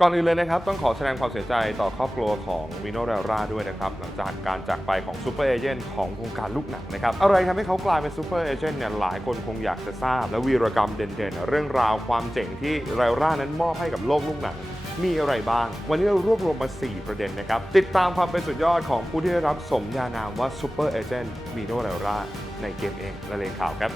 ก่อนอื่นเลยนะครับ ต้องขอแสดงความเสียใจต่อครอบครัวของวิโนเรลราด้วยนะครับ หลังจากการจากไปของซูเปอร์เอเจนต์ของวงการลูกหนังนะครับ อะไรทำให้เขากลายเป็นซูเปอร์เอเจนต์เนี่ยหลายคนคงอยากจะทราบ และวีรกรรมเด่นๆ เรื่องราวความเจ๋งที่เรลรานั้นมอบให้กับโลกลูกหนัง มีอะไรบ้าง วันนี้เรารวบรวมมา 4 ประเด็นนะครับ ติดตามความเป็นสุดยอดของผู้ที่ได้รับสมญานามว่าซูเปอร์เอเจนต์มิโนเรลราในเกมเองและเลงข่าวครับ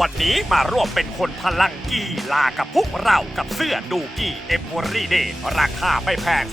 วันนี้มาร่วมเป็นคนพลังกีฬากับพวกเรากับเสื้อดูกี้เอมวอรีเดราคาไม่แพง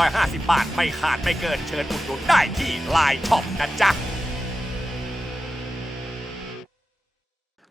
350 บาท ไม่ขาดไม่เกินเชิญอุดหนุนได้ที่ไลน์ท็อปนะจ๊ะ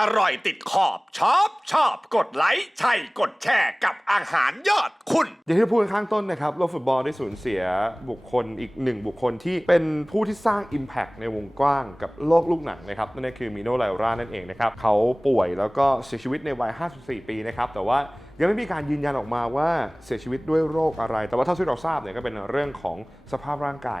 อร่อยติดขอบชอบชอบกดไลค์ใช่กดแชร์กับอาหารยอดคุณ อย่างที่พูดข้างต้นนะครับโลกฟุตบอลได้สูญเสียบุคคลอีกหนึ่งบุคคลที่เป็นผู้ที่สร้าง Impact ในวงกว้างกับโลกลูกหนังนะครับ นั่นก็คือมิโนไลรานั่นเองนะครับ เขาป่วยแล้วก็เสียชีวิตในวัย 54 ปีนะครับ แต่ว่า ยังไม่มีการยืนยันออกมาว่าเสียชีวิตด้วยโรคอะไร แต่ว่าเท่าที่เราทราบเนี่ยก็เป็นเรื่องของสภาพร่างกาย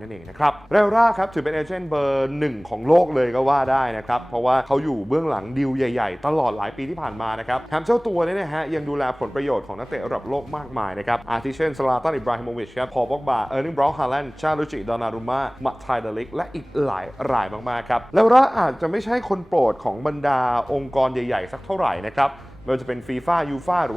นั่นเองนะครับเรลราครับถือเป็นเอเจนต์เบอร์หนึ่งของโลกเลยก็ว่าได้นะครับ เพราะว่าเขาอยู่เบื้องหลังดีลใหญ่ๆ ตลอดหลายปีที่ผ่านมานะครับแถมเจ้าตัวเนี่ยนะฮะยังดูแลผลประโยชน์ของนักเตะระดับโลกมากมายนะครับอาทิเช่นสลาตันอิบราฮิโมวิชครับพอบ็อกบาเออร์ลิงบราวน์ฮาแลนด์ชาลุจิดอนารุมามัตไทเดลิกและอีกหลายรายมากๆครับแล้วราอาจจะไม่ใช่คนโปรดของบรรดาองค์กรใหญ่ๆ สักเท่าไหร่นะครับ ไม่ว่าจะเป็นฟีฟ่ายูฟ่าหรือ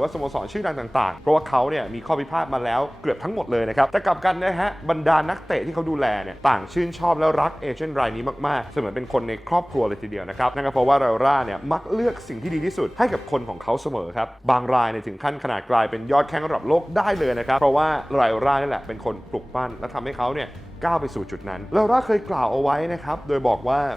ว่าสโมสรชื่อดังต่างๆ เพราะว่าเขาเนี่ยมีข้อพิพาทมาแล้วเกือบทั้งหมดเลยนะครับ แต่กลับกันนะฮะบรรดานักเตะที่เขาดูแลเนี่ยต่างชื่นชอบและรักเอเจนต์รายนี้มากๆ เสมือนเป็นคนในครอบครัวเลยทีเดียวนะครับ นั่นก็เพราะว่าเราร่าเนี่ยมักเลือกสิ่งที่ดีที่สุดให้กับคนของเขาเสมอครับ บางรายเนี่ยถึงขั้นขนาดกลายเป็นยอดแข้งระดับโลกได้เลยนะครับ เพราะว่าไรร่านี่แหละเป็นคนปลุกปั้นและทำให้เขาเนี่ย ก้าวไปสู่จุดนั้นแล้วร่าเคยกล่าวเอาไว้นะครับ โดยบอกว่า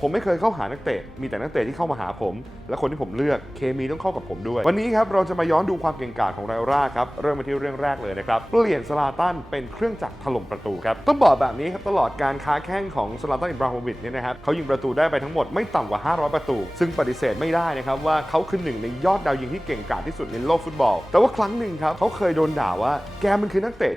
ผมไม่เคยเข้าหานักเตะ มีแต่นักเตะที่เข้ามาหาผม และคนที่ผมเลือกเคมีต้องเข้ากับผมด้วย วันนี้ครับเราจะมาย้อนดูความเก่งกาจของไรร่าครับ เริ่มมาที่เรื่องแรกเลยนะครับ เปลี่ยนสลาตันเป็นเครื่องจักรถล่มประตูครับ ต้องบอกแบบนี้ครับตลอดการค้าแข่งของสลาตันอิบราฮิมวิชเนี่ยนะครับเขายิงประตูได้ไปทั้งหมดไม่ต่ำกว่า 500 ประตู ซึ่งปฏิเสธไม่ได้นะครับว่าเขาคือหนึ่งในยอดดาวยิงที่เก่งกาจที่สุดในโลกฟุตบอล แต่ว่าครั้งหนึ่งครับเขาเคยโดนด่าว่าแกมันคือนักเตะ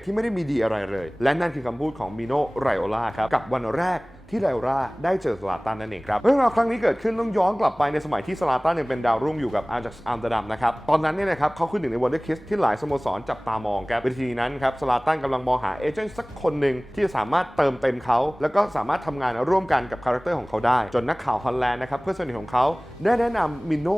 ที่ไม่ได้มีดีอะไรเลย และนั่นคือคำพูดของมิโนไรโอลาครับกับวันแรกที่ไรโอลาได้เจอสลาตันนั่นเองครับเรื่องราวครั้งนี้เกิดขึ้นต้องย้อนกลับไปในสมัยที่สลาตันยังเป็นดาวรุ่งอยู่กับอาร์จักอัมสเตอร์ดัมนะครับตอนนั้นเนี่ยนะครับเขาคือหนึ่งในวันเดอร์คิสที่หลายสโมสรจับตามองครับเวทีนั้นครับสลาตันกำลังมองหาเอเจนต์สักคนหนึ่งที่จะสามารถเติมเต็มเขา แล้วก็สามารถทำงานร่วมกันกับคาแรคเตอร์ของเขาได้ จนนักข่าวฮอลแลนด์นะครับเพื่อนสนิทของเขาได้แนะนำมิโน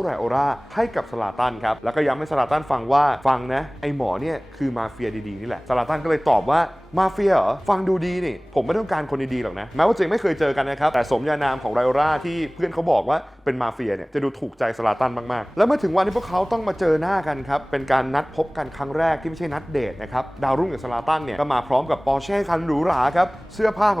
ไรโอลาให้กับสลาตันครับแล้วก็ย้ำให้สลาตันฟังว่าฟังนะไอหมอเนี่ยคือมาเฟียดีๆนี่แหละสลาตันก็เลยตอบว่า มาเฟียเหรอ ฟังดูดีนี่ ผมไม่ต้องการคนดีๆหรอกนะ แม้ว่าจะยังไม่เคยเจอกันนะครับ แต่สมญานามของไรโอราที่เพื่อนเขาบอกว่าเป็นมาเฟียเนี่ย จะดูถูกใจสลาตันมากๆ แล้วเมื่อถึงวันที่พวกเขาต้องมาเจอหน้ากันครับ เป็นการนัดพบกันครั้งแรกที่ไม่ใช่นัดเดทนะครับ ดาวรุ่งกับสลาตันเนี่ย ก็มาพร้อมกับปอร์เช่คันหรูหราครับ เสื้อผ้าข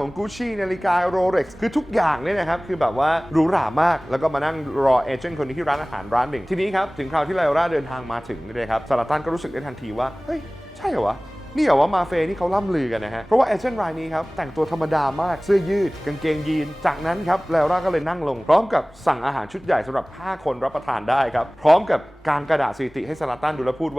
องกูชี่นาฬิกาโรเล็กซ์ คือทุกอย่างเนี่ยนะครับ คือแบบว่าหรูหรามาก แล้วก็มานั่งรอเอเจนต์คนนี้ที่ร้านอาหารร้านหนึ่ง ทีนี้ครับ ถึงคราวที่ไรโอราเดินทางมาถึงนี่ยครับสลาตันก็รู้สึกได้ทันทีว่า เฮ้ย ใช่เหรอวะ นี่เหรอว่ามาเฟย์ที่เขาล่ำลือกันนะฮะ เพราะว่าเอเจนต์รายนี้ครับ แต่งตัวธรรมดามากเสื้อยืด กางเกงยีน จากนั้นครับแลร่าก็เลยนั่งลง พร้อมกับสั่งอาหารชุดใหญ่สำหรับ 5 คนรับประทานได้ครับ พร้อมกับการกระดาษสถิติให้ซาลาตันดูแล้วพูด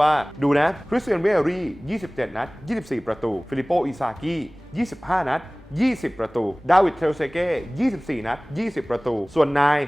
ว่าดูนะคริสเตียนเวลรี่ 27 นัด 24 ประตู ฟิลิปโปอิซากิ25 นัด 20 ประตู ดาวิดเทลเซเก้24 นัด 20 ประตู ส่วนนาย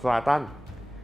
ซาลาตัน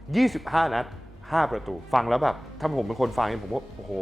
25 นัด 5 ประตู ฟังแล้วแบบถ้าผมเป็นคนฟังเนี่ยผมว่าโอ้โห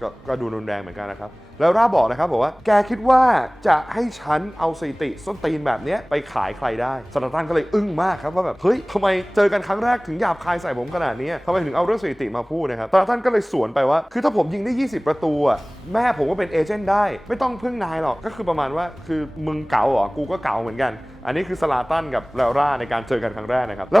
กก็ดูรุนแรงเหมือนกันนะครับแล้วร่าบอกนะครับบอกว่าแกคิดว่าจะให้ฉันเอาสถิติส้นตีนแบบนี้ไปขายใครได้สตาร์ตันก็เลยอึ้งมากครับว่าแบบเฮ้ยทำไมเจอกันครั้งแรกถึงหยาบคายใส่ผมขนาดนี้ทำไมถึงเอาเรื่องสถิติมาพูดนะครับสตาร์ตันก็เลยสวนไปว่า คือถ้าผมยิงได้ 20 ประตูอะแม่ผมก็เป็นเอเจนต์ได้ ไม่ต้องพึ่งนายหรอกก็คือประมาณว่าคือมึงเก๋าเหรอกูก็เก๋าเหมือนกันอันนี้คือสลาตันกับลาร่าในการเจอกันครั้งแรกนะครับลา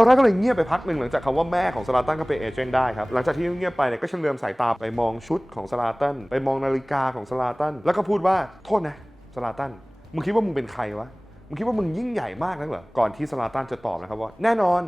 ร่าก็เลยเงียบไปพักหนึ่งหลังจากคำว่าแม่ของสลาตันก็เป็นเอเจนต์ได้ครับหลังจากที่เงียบไปเนี่ยก็ชำเลือมสายตาไปมองชุดของสลาตันไปมองนาฬิกาของสลาตันแล้วก็พูดว่าโทษนะสลาตันมึงคิดว่ามึงเป็นใครวะมึงคิดว่ามึงยิ่งใหญ่มากนักเหรอก่อนที่สลาตันจะตอบนะครับว่าแน่นอน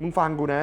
มึงฟังกูนะ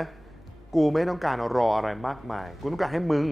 กูไม่ต้องการรออะไรมากมาย กูต้องการให้มึง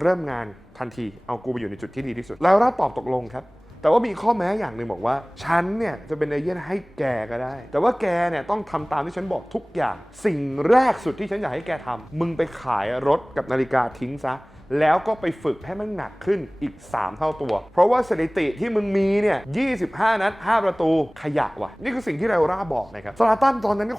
เริ่มงานทันที เอากูไปอยู่ในจุดที่ดีที่สุด แล้วราตอบตกลงครับ แต่ว่ามีข้อแม้อย่างหนึ่งบอกว่า ฉันเนี่ยจะเป็นเอเย่นให้แกก็ได้ แต่ว่าแกเนี่ยต้องทำตามที่ฉันบอกทุกอย่าง สิ่งแรกสุดที่ฉันอยากให้แกทำมึงไปขายรถกับนาฬิกาทิ้งซะ แล้วก็ไปฝึกให้มันหนักขึ้นอีก 3 เท่าตัว เพราะว่าสถิติที่มึงมีเนี่ย25 นัด 5 ประตูขยะว่ะ นี่คือสิ่งที่เรโอร่าบอกนะครับซาลาตันตอนนั้นก็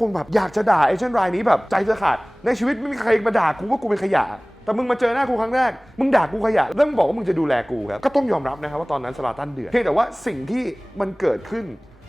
คงแบบอยากจะด่าเอเจนต์รายนี้แบบใจจะขาด ในชีวิตไม่มีใครมาด่ากูว่ากูเป็นขยะแต่มึงมาเจอหน้ากูครั้งแรก มึงด่ากูขยะแล้วมึงบอกว่ามึงจะดูแลกูครับ ก็ต้องยอมรับนะครับว่าตอนนั้นซาลาตันเดือด เพียงแต่ว่าสิ่งที่มันเกิดขึ้น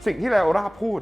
สิ่งที่เรโอราพูด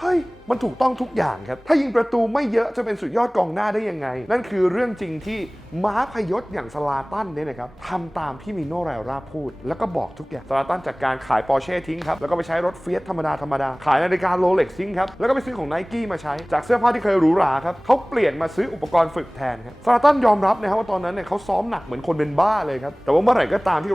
เฮ้ย มันถูกต้องทุกอย่างครับ ถ้ายิงประตูไม่เยอะจะเป็นสุดยอดกองหน้าได้ยังไง นั่นคือเรื่องจริงที่ม้าพยศอย่างสลาตันเนี่ยนะครับทำตามที่มิโนไรราพูด แล้วก็บอกทุกอย่างสลาตันจัดการขายปอร์เช่ทิ้งครับ แล้วก็ไปใช้รถเฟียสธรรมดาธรรมดา ขายนาฬิกาโรเล็กซ์ทิ้งครับ แล้วก็ไปซื้อของไนกี้มาใช้ จากเสื้อผ้าที่เคยหรูหราครับเขาเปลี่ยนมาซื้ออุปกรณ์ฝึกแทนครับสลาตันยอมรับนะครับว่าตอนนั้นเนี่ยเขาซ้อมหนักเหมือนคนเป็นบ้าเลยครับ แต่ว่าเมื่อไหร่ก็ตามที่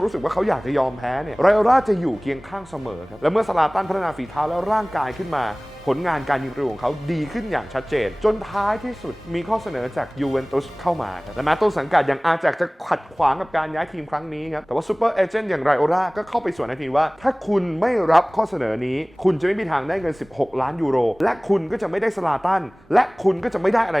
รู้สึกว่าเขาอยากจะยอมแพ้เนี่ยไรราจะอยู่เคียงข้างเสมอครับและเมื่อสลาตันพัฒนาฝีเท้าแล้วร่างกายขึ้นมา ผลงานการยิงประตูของเขาดีขึ้นอย่างชัดเจน จนท้ายที่สุดมีข้อเสนอจากยูเวนตุสเข้ามาครับและแม้ต้นสังกัดอย่างอาจากจะขัดขวางกับการย้ายทีมครั้งนี้ครับแต่ว่าซูเปอร์เอเจนต์อย่างไรโอราก็เข้าไปสวนทันทีว่า ถ้าคุณไม่รับข้อเสนอนี้ คุณจะไม่มีทางได้เงิน 16 ล้านยูโร และคุณก็จะไม่ได้สลาตันและคุณก็จะไม่ได้อะไร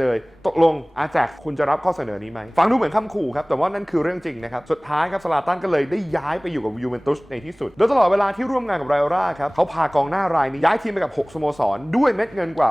เลย ตกลงอาแจกคุณจะรับข้อเสนอนี้ไหมฟังดูเหมือนคำขู่ครับแต่ว่านั่นคือเรื่องจริงนะครับสุดท้ายครับสลาตันก็เลยได้ย้ายไปอยู่กับยูเวนตุสในที่สุดโดยตลอดเวลาที่ร่วมงานกับไรโอราครับเขาพากองหน้ารายนี้ย้ายทีมไปกับ 6 สโมสรด้วยเม็ดเงินกว่า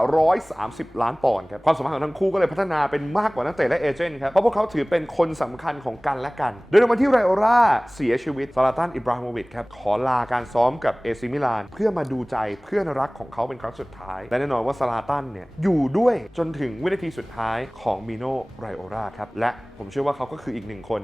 130 ล้านปอนด์ครับความสัมพันธ์ของทั้งคู่ก็เลยพัฒนาเป็นมากกว่านักเตะและเอเจนต์ครับเพราะพวกเขาถือเป็นคนสำคัญของกันและกัน โดยในวันที่ไรโอราเสียชีวิตซาลาตันอิบราฮิโมวิชครับขอลาการซ้อมกับเอซิมิลานเพื่อมาดูใจเพื่อนรักของเขาเป็นครั้งสุดท้าย และแน่นอนว่าซาลาตันเนี่ยอยู่ด้วยจนถึงวินาทีสุดท้ายของมิโนไรโอราครับและผมเชื่อว่าเขาก็คืออีกหนึ่งคน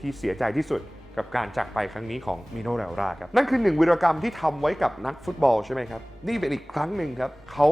ที่เสียใจที่สุด กับการจากไปครั้งนี้ของมิโนเรลราครับ นั่นคือหนึ่งวีรกรรมที่ทำไว้กับนักฟุตบอลใช่ไหมครับ นี่เป็นอีกครั้งหนึ่งครับเขา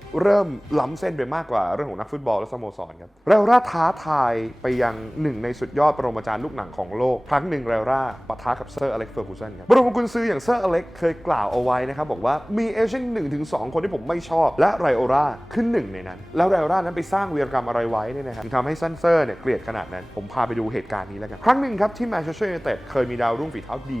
เริ่มล้ำเส้นไปมากกว่าเรื่องของนักฟุตบอลและสโมสรครับเรลราท้าทายไปยังหนึ่งในสุดยอดปรมาจารย์ลูกหนังของโลก ครั้งหนึ่งเรลราปะทะกับเซอร์อเล็กเฟอร์กูสันครับบรมกุญซืออย่างเซอร์อเล็กเคยกล่าวเอาไว้นะครับบอกว่ามีเอเชียนหนึ่งถึงสองคนที่ผมไม่ชอบ และไรโอราคือหนึ่งในนั้น แล้วไรโอรานั้นไปสร้างวีรกรรมอะไรไว้เนี่ยนะครับทำให้ซันเซอร์เนี่ยเกลียดขนาดนั้นผมพาไปดูเหตุการณ์นี้แล้วกันครั้งหนึ่งครับที่แมนเชสเตอร์ยูไนเต็ดเคยมีดาวรุ่งฝีเท้าดี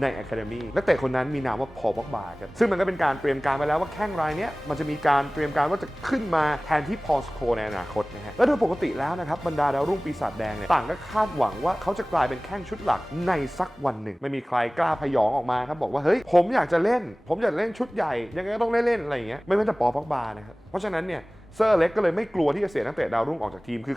ในอะคาเดมีนักเตะคนนั้นมีนามว่าพอบ็อกบาครับซึ่งมันก็เป็นการเตรียมการไปแล้วว่าแข้งรายนี้มันจะมีการเตรียมการว่าจะขึ้นมาแทนที่พอลสโคในอนาคตนะฮะและโดยปกติแล้วนะครับบรรดาดาวรุ่งปีศาจแดงเนี่ยต่างก็คาดหวังว่าเขาจะกลายเป็นแข้งชุดหลักในสักวันหนึ่ง ไม่มีใครกล้าพยองออกมาครับบอกว่าเฮ้ยผมอยากจะเล่น ผมอยากเล่นชุดใหญ่ยังไงก็ต้องได้เล่นอะไรอย่างเงี้ยไม่ว่าจะปอบ็อกบานะครับเพราะฉะนั้นเนี่ย เซอร์เล็กก็เลยไม่กลัวที่จะเสียนักเตะดาวรุ่งออกจากทีม คือ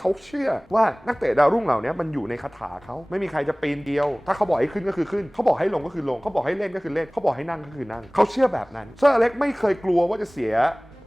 เขาเชื่อว่านักเตะดาวรุ่งเหล่านี้มันอยู่ในคาถาเขาไม่มีใครจะปีนเดียว ถ้าเขาบอกให้ขึ้นก็คือขึ้น เขาบอกให้ลงก็คือลง เขาบอกให้เล่นก็คือเล่น เขาบอกให้นั่งก็คือนั่ง เขาเชื่อแบบนั้น เซอร์เล็กไม่เคยกลัวว่าจะเสีย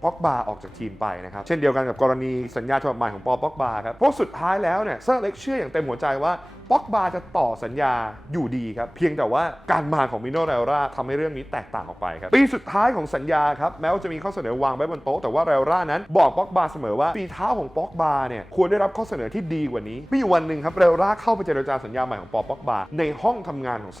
ป็อกบาออกจากทีมไปนะครับ เช่นเดียวกันกับกรณีสัญญาฉบับใหม่ของปอป็อกบาครับ เพราะสุดท้ายแล้วเนี่ยเซอร์เล็กเชื่ออย่างเต็มหัวใจว่า ป็อกบาจะต่อสัญญาอยู่ดีครับ เพียงแต่ว่าการมาของมิโนเรลราทำให้เรื่องนี้แตกต่างออกไปครับ ปีสุดท้ายของสัญญาครับ แม้ว่าจะมีข้อเสนอวางไว้บนโต๊ะแต่ว่าเรลรานั้นบอกป็อกบาเสมอว่าปีเท้าของป็อกบาเนี่ยควรได้รับข้อเสนอที่ดีกว่านี้มีอยู่วันหนึ่งครับเรลราเข้าไปเจรจาสัญญาใหม่ของปอป็อกบาในห้องทำงานของเซ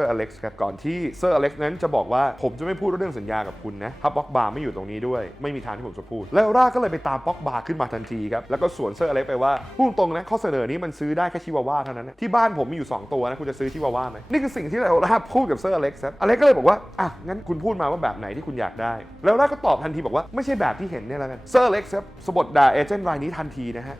อร์อเล็กซ์ครับก่อนที่เซอร์อเล็กซ์นั้นจะบอกว่าผมจะไม่พูดเรื่องสัญญากับคุณนะถ้าป็อกบาไม่อยู่ตรงนี้ด้วย ไม่มีทางที่ผมจะพูดเรลราก็เลยไปตามป็อกบาขึ้นมาทันทีครับแล้วก็สวนเซอร์อเล็กซ์ไปว่าพูดตรงนะข้อเสนอนี้มันซื้อได้แค่ชิวาว่าเท่านั้นนะที่บ้านผมมีอยู่สองตัวนะคุณจะซื้อชิวาว่าไหมนี่คือสิ่งที่เรลราพูดกับเซอร์อเล็กซ์ครับอเล็กก็เลยบอกว่าอะงั้นคุณพูดมาว่าแบบไหนที่คุณอยากได้เรลราก็ตอบทันทีบอกว่าไม่ใช่แบบที่เห็นเนี่ยแล้วกันเซอร์อเล็กซ์ครับสบดด่าเอเจนต์รายนี้ทันทีนะฮะ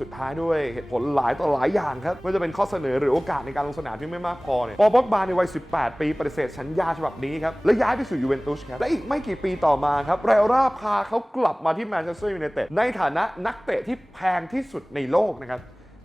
สุดท้ายด้วยเหตุผลหลายต่อหลายอย่างครับไม่ว่าจะเป็นข้อเสนอหรือโอกาสในการลงสนามที่ไม่มากพอเนี่ยปอบ็อกบาในวัย 18 ปีปฏิเสธสัญญาฉบับนี้ครับและย้ายไปสู่ยูเวนตุสครับและอีกไม่กี่ปีต่อมาครับเรลราพาเขากลับมาที่แมนเชสเตอร์ยูไนเต็ดในฐานะนักเตะที่แพงที่สุดในโลกนะครับ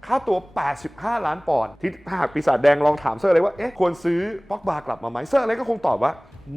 ค่าตัว 85 ล้านปอนด์ที่ถ้าหากปีศาจแดงลองถามเซอร์เล็กว่า เอ๊ะ ควรซื้อป็อกบากลับมาไหมเซอร์เล็กก็คงตอบว่า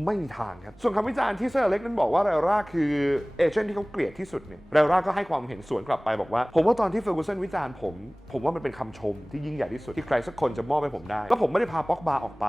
ไม่มีทางครับ ส่วนคำวิจารณ์ที่เซอร์เล็กนั้นบอกว่าเรลราคือเอเจนต์ที่เขาเกลียดที่สุดเนี่ยเรลราก็ให้ความเห็นสวนกลับไปบอกว่า ผมว่าตอนที่เฟอร์กูสันวิจารณ์ผม ผมว่ามันเป็นคำชมที่ยิ่งใหญ่ที่สุดที่ใครสักคนจะมอบให้ผมได้ แล้วผมไม่ได้พาป็อกบาออกไป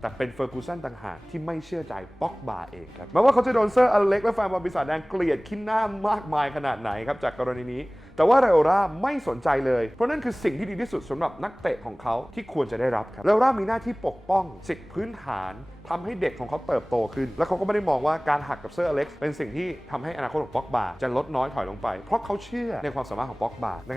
แต่เป็นเฟอร์กูสันต่างหากที่ไม่เชื่อใจป็อกบาเองครับแม้ว่าเขาจะโดนเซอร์อเล็กและแฟนบอลปีศาจแดงเกลียดขี้หน้ามากมายขนาดไหนครับจากกรณีนี้ แต่ว่าเรโอราไม่สนใจเลย เพราะนั่นคือสิ่งที่ดีที่สุดสำหรับนักเตะของเขาที่ควรจะได้รับครับเรโอรามีหน้าที่ปกป้องสิทธิพื้นฐาน ทำให้เด็กของเขาเติบโตขึ้น และเขาก็ไม่ได้มองว่าการหักกับเซอร์อเล็กซ์เป็นสิ่งที่ทำให้อนาคตของป็อกบาจะลดน้อยถอยลงไป เพราะเขาเชื่อในความสามารถของป็อกบาใน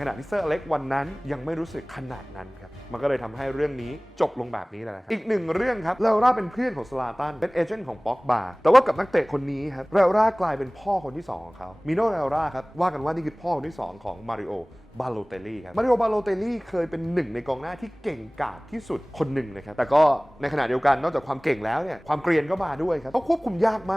ขณะที่เซอร์อเล็กซ์วันนั้นยังไม่รู้สึกขนาดนั้นครับมันก็เลยทำให้เรื่องนี้จบลงแบบนี้แหละครับอีกหนึ่งเรื่องครับเรโอราเป็นเพื่อนของสลาตันเป็นเอเจนต์ของป็อกบาแต่ว่ากับนักเตะคนนี้ครับเรโอรากลายเป็นพ่อคนที่สองของเขามิโนเรโอราครับว่ากันว่านี่คือพ่อคนที่สองของมาริโอ บาโลเตลลี่ครับมาริโอบาโลเตลลี่เคยเป็นหนึ่งในกองหน้าที่เก่งกาจที่สุดคนหนึ่งนะครับแต่ก็ในขณะเดียวกันนอกจากความเก่งแล้วเนี่ยความเกรียนก็มาด้วยครับต้องควบคุมยากม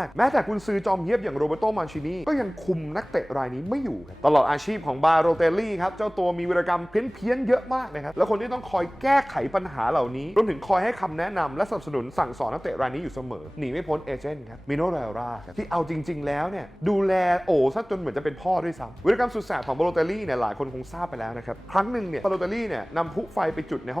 าก แม้แต่คุณซื้อจอมเยียบอย่างโรเบโตมาชินีก็ยังคุมนักเตะรายนี้ไม่อยู่ครับตลอดอาชีพของบาโลเตลลี่ครับเจ้าตัวมีวีรกรรมเพี้ยนๆเยอะมากนะครับแล้วคนที่ต้องคอยแก้ไขปัญหาเหล่านี้รวมถึงคอยให้คำแนะนำและสนับสนุนสั่งสอนนักเตะรายนี้อยู่เสมอหนีไม่พ้นเอเจนต์ครับมิโนเรราครับที่เอาจริง ๆ แล้วเนี่ยดูแลโอซะจนเหมือนจะเป็นพ่อด้วยซ้ำวีรกรรมสุดแสบของบาโลเตลลี่เนี่ยหลายคนคงทราบไปแล้วนะครับ ครั้งหนึ่งเนี่ยบาโลเตลลี่เนี่ยนำพลุไฟไปจุดในห้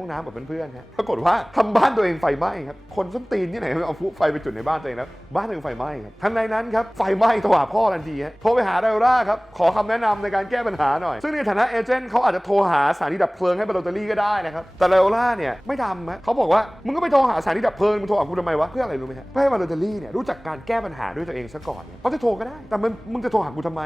องน้ำกับเพื่อนๆฮะปรากฏว่าทำบ้านตัวเองไฟไหม้ครับคนส้นตีนที่ไหนเอาพลุไฟไปจุดในบ้านตัวเองแล้วบ้านตัวเองไฟไหม้ครับทันใดนั้นครับไฟไหม้โทรหาพ่อทันทีฮะโทรไปหาเรราครับขอคำแนะนำในการแก้ปัญหาหน่อย ซึ่งในฐานะเอเจนต์เขาอาจจะโทรหาสถานีดับเพลิงให้บาโลเตลลี่ก็ได้นะครับแต่เรราเนี่ยไม่ทำฮะเขาบอกว่ามึงก็ไปโทรหาสถานีดับเพลิงมึงโทรหากูทำไมวะเพื่ออะไรรู้ไหมฮะเพื่อให้บาโลเตลลี่เนี่ยรู้จักการแก้ปัญหาด้วยตัวเองซะก่อนเนี่ยเขาจะโทรก็ได้แต่มึงจะโทรหากูทำไม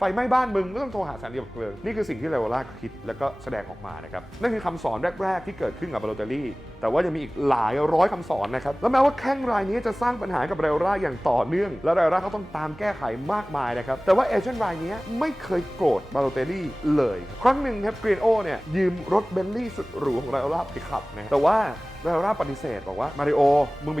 ไฟไหม้บ้านมึงก็ต้องโทรหาสถานีดับเพลิงนี่คือสิ่งที่เรรถคิดแล้วก็แสดงออกมานะครับนั่นคือคำสอนแรก ๆ ที่เกิดขึ้นกับบาโลเตลลี่แต่ว่ายังมีอีกหลายร้อยคำสอนนะครับแล้วแม้ว่าแข้งรายนี้จะสร้างปัญหากับเรราอย่างต่อเนื่อง และเรราเขาต้องตามแก้ไขมากมายนะครับแต่ว่าเอเจนต์รายนี้ไม่เคยโกรธบาโลเตลลี่เลย ครั้งหนึ่งครับกรีนโอเนี่ยยืมรถเบนลี่สุดหรูของเรราไปขับนะแต่ว่า เรลาปฏิเสธบอกว่ามาริโอมึงไป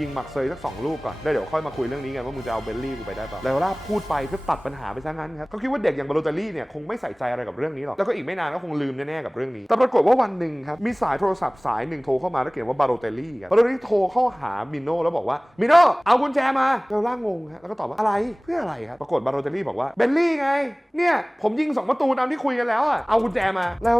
ยิงหมักเซยสักสองลูกก่อนได้เดี๋ยวค่อยมาคุยเรื่องนี้กันว่ามึงจะเอาเบลลี่กูไปได้ป่าเรลล่าพูดไปเพื่อตัดปัญหาไปซะงั้นครับเขาคิดว่าเด็กอย่างบาโลเตลลี่เนี่ยคงไม่ใส่ใจอะไรกับเรื่องนี้หรอกแล้วก็อีกไม่นานก็คงลืมแน่ๆกับเรื่องนี้แต่ปรากฏว่าวันหนึ่งครับมีสายโทรศัพท์สายหนึ่งโทรเข้ามาแล้วเขียนว่าบาโลเตลลี่ครับบาโลเตลลี่โทรเข้าหามิโน่แล้วบอกว่ามิโน่เอากุญแจมาเรลล่างงฮะแล้วก็ตอบว่าอะไรเพื่ออะไรครับปรากฏบาโลเตลลี่บอกว่าเบลลี่ไงเนี่ยผมยิงสองประตูตามที่คุยกันแล้วอะเอากุญแจมาเรล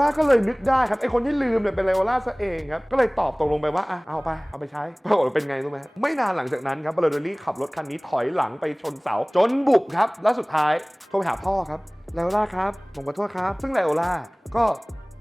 ล่าก็เลยนึกได้ครับไอคนที่ลืมเนี่ยเป็นเรลล่าซะเองครับก็เลยตอบตกลงไปว่าอะเอาไปเอาไปใช้ปรากฏว่าเป็นไงรู้ไหมไม่นานหลังจากนั้นครับบาโลเตลลี่ขับรถคันนี้ถอยหลังไปชนเสาจนบุบครับ และสุดท้ายโทรไปหาพ่อครับไลโอล่าครับผมขอโทษครับ ซึ่งไลโอล่าก็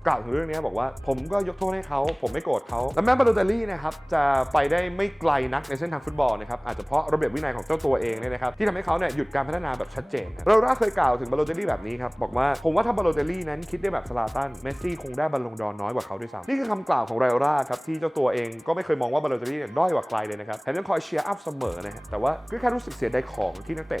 กล่าวถึงเรื่องนี้บอกว่าผมก็ยกโทษให้เขาผมไม่โกรธเขาและแม้บาโลเตลลี่นะครับจะไปได้ไม่ไกลนักในเส้นทางฟุตบอลนะครับอาจจะเพราะระเบียบวินัยของเจ้าตัวเองเนี่ยนะครับที่ทำให้เขาเนี่ยหยุดการพัฒนาแบบชัดเจนรับเราล่าเคยกล่าวถึงบาโลเตลลี่แบบนี้ครับบอกว่าผมว่าถ้าบาโลเตลลี่นั้นคิดได้แบบสลาตันเมสซี่คงได้บอลลงดอนน้อยกว่าเขาด้วยซ้ำนี่คือคำกล่าวของไรโอล่าครับที่เจ้าตัวเองก็ไม่เคยมองว่าบาโลเตลลี่เนี่ยด้อยกว่าใครเลยนะครับแถมยังคอยเชียร์อัพเสมอนะฮะแต่ว่าก็แค่รู้สึกเสียดายของที่นักเตะ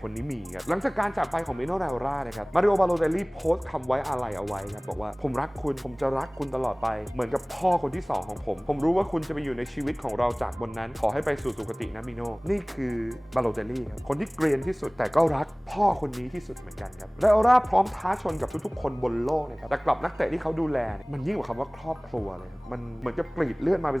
คนนี้มีครับหลังจากการจากไปของมิโนไรโอล่านะครับมาริโอบาโลเตลลี่โพสต์คำไว้อาลัยเอาไว้ครับบอกว่าผมรักคุณผมจะรักคุณตลอดไป เหมือนกับพ่อคนที่สองของผม ผมรู้ว่าคุณจะไปอยู่ในชีวิตของเราจากบนนั้น ขอให้ไปสู่สุคตินะมิโน นี่คือบาโลเตลลี่ครับคนที่เกรียนที่สุดแต่ก็รักพ่อคนนี้ที่สุดเหมือนกันครับไรโอล่าพร้อมท้าชนกับทุกๆ คนบนโลกนะครับแต่กลับนักเตะที่เขาดูแล มันยิ่งกว่าคำว่าครอบครัวเลยมันเหมือนกับกรีดเลือดมาเป็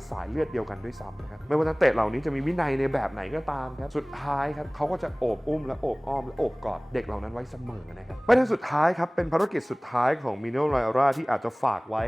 นสายเลือดเดียวกันด้วยซ้ำนะครับไม่ว่านักเตะเหล่านี้จะมีวินัยในแบบไหนก็ตามครับสุดท้ายครับเขาก็จะโอบอุ้มและโอบอ้อมและโอบกอดเด็กเหล่านั้นไว้เสมอนะครับประเด็นสุดท้ายครับเป็นภารกิจสุดท้ายของมิโนไรโอล่าที่อาจจะฝากไว้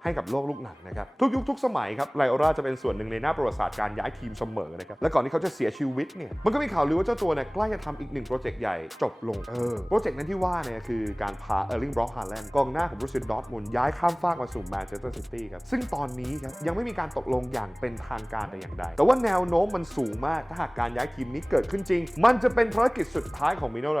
ให้กับโลกลูกหนังนะครับทุกยุคทุกสมัยครับไลโอราจะเป็นส่วนหนึ่งในหน้าประวัติศาสตร์การย้ายทีมเสมอนะครับและก่อนที่เขาจะเสียชีวิตเนี่ยมันก็มีข่าวลือว่าเจ้าตัวเนี่ยใกล้จะทำอีกหนึ่งโปรเจกต์ใหญ่จบลงเออโปรเจกต์นั้นที่ว่าเนี่ยคือการพาเออร์ลิงบล็อกฮาแลนด์กองหน้าของบรูซินดอทมุนย้ายข้ามฟากมาสู่แมนเชสเตอร์ซิตี้ครับซึ่งตอนนี้ครับยังไม่มีการตกลงอย่างเป็นทางการแต่อย่างใดแต่ว่าแนวโน้มมันสูงมากถ้าหากการย้ายทีมนี้เกิดขึ้นจริง มันจะเป็นภารกิจสุดท้ายของมิโนเร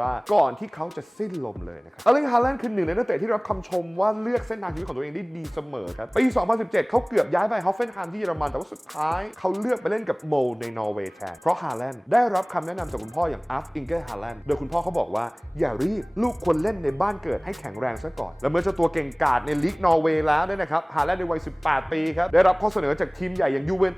ราก่อนที่เขาจะสิ้นลมเลยนะครับเออร์ลิงฮาแลนด์คือหนึ่งในนักเตะที่รับคำชมว่าเลือกเส้นทางชีวิตของตัวเองได้ดีเสมอครับปี 2017 เขาเกือบย้ายไปฮอฟเฟนไฮม์ที่เยอรมัน แต่ว่าสุดท้ายเขาเลือกไปเล่นกับโมในนอร์เวย์แทนเพราะฮาแลนด์ได้รับคำแนะนำจากคุณพ่ออย่างอัฟอิงเกอร์ฮาแลนด์โดยคุณพ่อเขาบอกว่าอย่ารีบลูกควรเล่นในบ้านเกิดให้แข็งแรงซะก่อน และเมื่อเจ้าตัวเก่งกาจในลีกนอร์เวย์แล้วเนี่ยนะครับฮาแลนด์ในวัย 18 ปีครับได้รับข้อเสนอจากทีมใหญ่อย่างยูเวน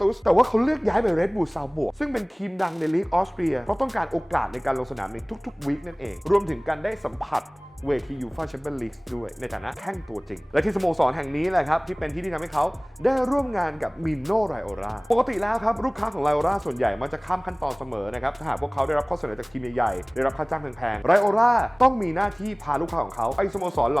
ตุสแต่ว่าเขาเลือกย้ายไปเรดบูลซาวบวกซึ่งเป็นทีมดังในลีกออสเตรียเพราะต้องการโอกาสในการลงสนามในทุกๆวีคนั่นเอง รวมถึงการได้สัมผัส เวทียูฟ่าแชมเปี้ยนลีกด้วยในฐานะแข้งตัวจริง และที่สโมสรแห่งนี้แหละครับ ที่เป็นที่ที่ทำให้เขาได้ร่วมงานกับมินโนไรโอราปกติแล้วครับ ลูกค้าของไรโอราส่วนใหญ่มักจะข้ามขั้นตอนเสมอนะครับถ้าหากพวกเขาได้รับข้อเสนอจากทีมใหญ่ๆได้รับค่าจ้างแพงๆไรโอราต้องมีหน้าที่พาลูกค้าของเขาไปสโมสรเห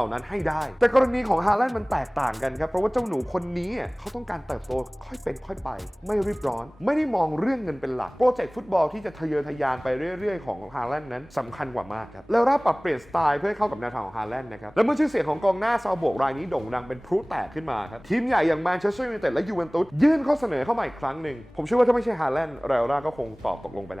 ล่านั้นให้ได้ แต่กรณีของฮาแลนด์มันแตกต่างกันครับเพราะว่าเจ้าหนูคนนี้เขาต้องการเติบโตค่อยเป็นค่อยไป ไม่รีบร้อน ไม่ได้มองเรื่องเงินเป็นหลักโปรเจกต์ฟุตบอลที่จะทะเยอทะยานไปเรื่อย ๆ ของฮาแลนด์นั้นสำคัญกว่ามากครับแล้วราปรับเปลี่ยนสไตล์เพื่อให้เข้ากับแนวทางของฮาแลนด์นะครับ และเมื่อชื่อเสียงของกองหน้าซาวโบกรายนี้โด่งดังเป็นพลุแตกขึ้นมาครับ ทีมใหญ่อย่างแมนเชสเตอร์ยูไนเต็ดและยูเวนตุสยื่นข้อเสนอเข้ามาอีกครั้งหนึ่ง ผมเชื่อว่าถ้าไม่ใช่ฮาแลนด์เรอัลราก็คงตอบตกลงไปแ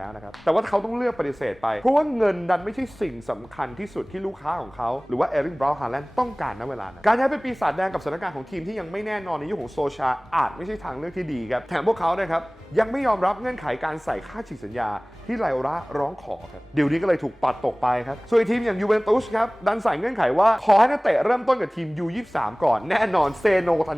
ล้วนะครับ แต่ว่าเขาต้องเลือกปฏิเสธไป เพราะว่าเงินดันไม่ใช่สิ่งสำคัญที่สุดที่ลูกค้าของเขา หรือว่าเอริงบราวน์ฮาแลนด์ต้องการณเวลานั้นการย้ายไปปีศาจแดงกับสถานการณ์ของทีมที่ยังไม่แน่นอนในยุคของโซชาอาจไม่ใช่ทางเลือกที่ดีครับแถมพวกเขานะครับยังไม่ยอมรับเงื่อนไขการใส่ค่าฉีกสัญญาที่ไลโอราร้องขอครับเดี๋ยวนี้ก็เลยถูกปัดตกไปครับ ส่วนทีมอย่างยูเวนตุสครับ ดันใส่เงื่อนไขว่า ขอให้นักเตะเริ่มต้นกับทีม U23 ก่อนแน่นอนเซโนทั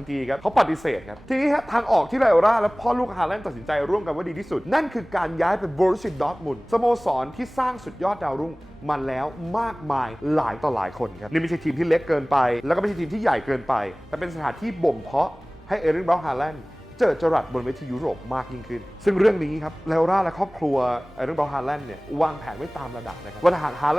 นทีครับเขาปฏิเสธครับ ทีนี้ทางออกที่ไรโอราและพ่อลูกฮาแลนด์ตัดสินใจร่วมกันว่าดีที่สุด นั่นคือการย้ายไปบรูซิดดอทมุนสโมสรที่สร้างสุดยอดดาวรุ่งมาแล้วมากมายหลายต่อหลายคนครับนี่ไม่ใช่ทีมที่เล็กเกินไป แล้วก็ไม่ใช่ทีมที่ใหญ่เกินไป แต่เป็นสถานที่บ่มเพาะให้เอริกบราห์ฮาแลนด์ เจอจรัสบนเวทียุโรปมากยิ่งขึ้น ซึ่งเรื่องนี้ครับเลอราและครอบครัวไอรอนบอลฮาแลนด์เนี่ยวางแผนไว้ตามระดับนะครับว่าหากฮาแล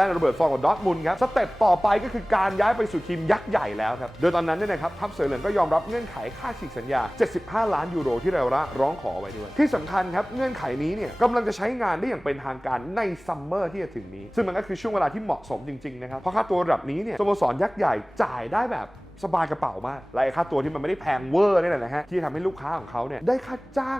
นด์ระเบิดฟอร์กับดอทมุนครับสเต็ปต่อไปก็คือการย้ายไปสู่ทีมยักษ์ใหญ่แล้วครับโดยตอนนั้นเนี่ยนะครับทัพเสือเหลืองก็ยอมรับเงื่อนไขค่าฉีกสัญญา 75 ล้านยูโรที่เลอราร้องขอไว้ด้วย ที่สำคัญครับเงื่อนไขนี้เนี่ยกำลังจะใช้งานได้อย่างเป็นทางการในซัมเมอร์ที่จะถึงนี้ ซึ่งมันก็คือช่วงเวลาที่เหมาะสมจริงๆนะครับเพราะค่าตัวระดับนี้เนี่ยสโมสรยักษ์ใหญ่จ่ายได้แบบ สบายกระเป๋ามากและไอ้ค่าตัวที่มันไม่ได้แพงเวอร์นี่แหละนะฮะที่ทำให้ลูกค้าของเขาเนี่ยได้ค่าจ้าง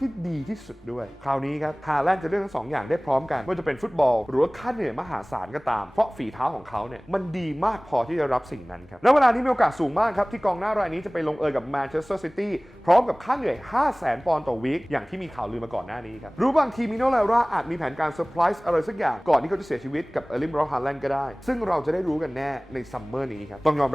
ที่ดีที่สุดด้วย คราวนี้ครับฮาแลนด์จะเลือกทั้งสองอย่างได้พร้อมกันไม่ว่าจะเป็นฟุตบอล หรือว่าค่าเหนื่อยมหาศาลก็ตาม เพราะฝีเท้าของเขาเนี่ยมันดีมากพอที่จะรับสิ่งนั้นครับและเวลานี้มีโอกาสสูงมากครับที่กองหน้ารายนี้จะไปลงเอยกับแมนเชสเตอร์ซิตี้พร้อมกับค่าเหนื่อย 5 0 0 0 0 0ปอนด์ต่อวีคอย่างที่มีข่าวลือมาก่อนหน้านี้ครับรู้บางทีมิโนเลราอาจมีแผนการเซอร์ไพรส์อะไรสักอย่างก่อนที่เขาจะเสียชีวิตกับเอลิมรอฮาแลนด์ก็ได้ ซึ่งเราจะได้รู้กันแน่ในซัมเมอร์นี้ครับต้องยอม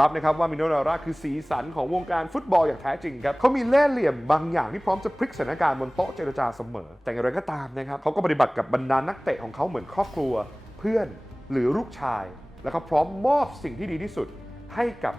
รับนะครับว่ามิโนเลราคือสีสันของวงการฟุตบอลอย่างแท้จริงครับเขามีเล่ห์เหลี่ยมบางอย่างที่พร้อมจะพลิกสถานการณ์บนโต๊ะเจรจาเสมอ แต่อย่างไรก็ตามนะครับเขาก็ปฏิบัติกับบรรดานักเตะของเขาเหมือนครอบครัว เพื่อนหรือลูกชาย แล้วเขาพร้อมมอบสิ่งที่ดีที่สุดให้กับ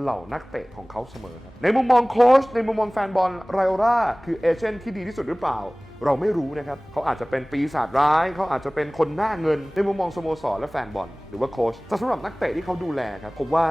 เหล่านักเตะของเขาเสมอครับในมุมมองโค้ชในมุมมองแฟนบอลไรโอราคือเอเจนต์ที่ดีที่สุดหรือเปล่า เราไม่รู้นะครับเขาอาจจะเป็นปีศาจร้าย เขาอาจจะเป็นคนหน้าเงิน ในมุมมองสโมสรและแฟนบอลหรือว่าโค้ชแต่สำหรับนักเตะที่เขาดูแลครับผมว่า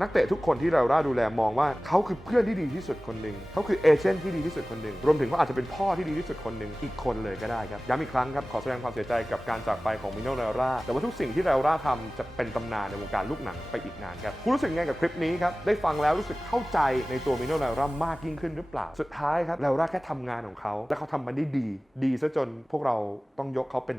นักเตะทุกคนที่ไรโอราดูแลมองว่าเขาคือเพื่อนที่ดีที่สุดคนหนึ่งเขาคือเอเจนต์ที่ดีที่สุดคนหนึ่งรวมถึงเขาอาจจะเป็นพ่อที่ดีที่สุดคนหนึ่งอีกคนเลยก็ได้ครับย้ำอีกครั้งครับขอแสดงความเสียใจกับการจากไปของมิโนไรโอราแต่ว่าทุกสิ่งที่ไรโอราทำจะเป็นตำนานในวงการลูกหนังไปอีกนานครับคุณรู้สึกไงกับคลิปนี้ครับได้ฟังแล้วรู้สึกเข้าใจในตัวมิโนไรโอรามากยิ่งขึ้นหรือเปล่าสุดท้ายครับไรโอราแค่ทำงานของเขาและเขาทำมันได้ดี ดีซะจนพวกเราต้องยกเขาเป็น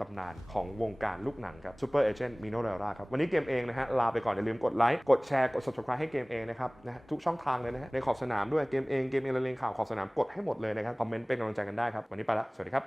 ตำนานของวงการลูกหนังครับซูเปอร์เอเจนต์มิโนไรโอราครับวันนี้เกมเองนะฮะลาไปก่อนอย่าลืมกดไลค์กดแชร์กด subscribe ให้เกมเองนะครับนะฮะทุกช่องทางเลยนะฮะในขอบสนามด้วยเกมเองเกมเองระเลงข่าวขอบสนามกดให้หมดเลยนะครับคอมเมนต์เป็นกำลังใจกันได้ครับวันนี้ไปละสวัสดีครับ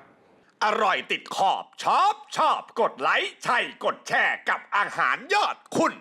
อร่อยติดขอบชอบชอบกดไลค์ใช่กดแชร์กับอาหารยอดคุณ